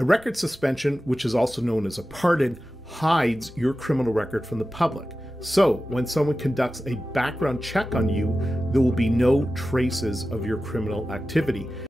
A record suspension, which is also known as a pardon, hides your criminal record from the public. So, when someone conducts a background check on you, there will be no traces of your criminal activity.